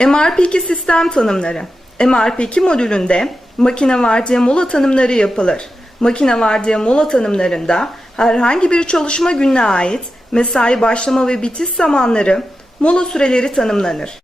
MRP2 sistem tanımları. MRP2 modülünde makine vardiya mola tanımları yapılır. Makine vardiya mola tanımlarında herhangi bir çalışma gününe ait mesai başlama ve bitiş zamanları, mola süreleri tanımlanır.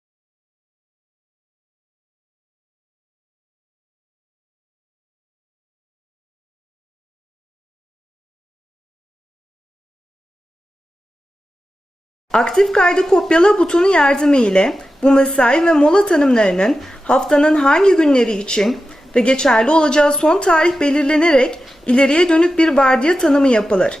Aktif kaydı kopyala butonu yardımı ile bu mesai ve mola tanımlarının haftanın hangi günleri için ve geçerli olacağı son tarih belirlenerek ileriye dönük bir vardiya tanımı yapılır.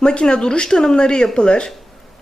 Makine duruş tanımları yapılır.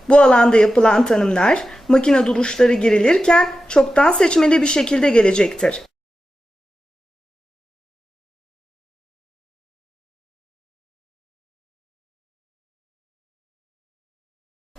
Bu alanda yapılan tanımlar makine duruşları girilirken çoktan seçmeli bir şekilde gelecektir.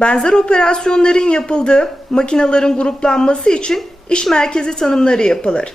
Benzer operasyonların yapıldığı makinaların gruplanması için iş merkezi tanımları yapılır.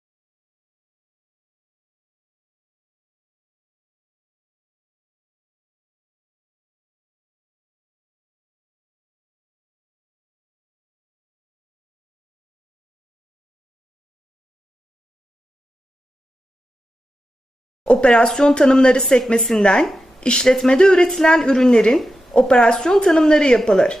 Operasyon tanımları sekmesinden işletmede üretilen ürünlerin operasyon tanımları yapılır.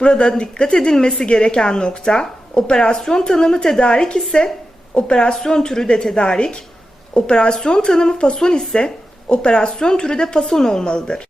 Burada dikkat edilmesi gereken nokta operasyon tanımı tedarik ise operasyon türü de tedarik, operasyon tanımı fason ise operasyon türü de fason olmalıdır.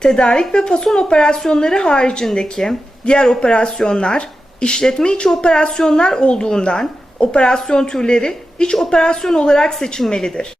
Tedarik ve fason operasyonları haricindeki diğer operasyonlar işletme içi operasyonlar olduğundan operasyon türleri iç operasyon olarak seçilmelidir.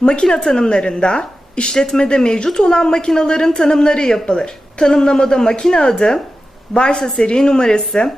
Makine tanımlarında işletmede mevcut olan makinaların tanımları yapılır. Tanımlamada makine adı, varsa seri numarası,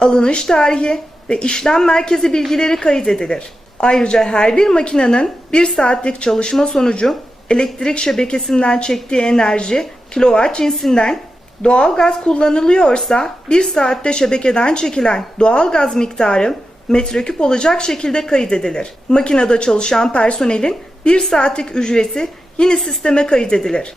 alınış tarihi ve işlem merkezi bilgileri kaydedilir. Ayrıca her bir makinenin 1 saatlik çalışma sonucu elektrik şebekesinden çektiği enerji kilowatt cinsinden doğal gaz kullanılıyorsa 1 saatte şebekeden çekilen doğal gaz miktarı metreküp olacak şekilde kaydedilir. Makinede çalışan personelin 1 saatlik ücreti yine sisteme kaydedilir.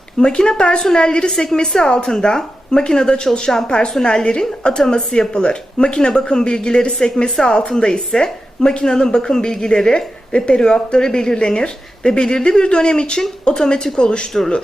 Makine personelleri sekmesi altında makinede çalışan personellerin ataması yapılır. Makine bakım bilgileri sekmesi altında ise makinenin bakım bilgileri ve periyotları belirlenir ve belirli bir dönem için otomatik oluşturulur.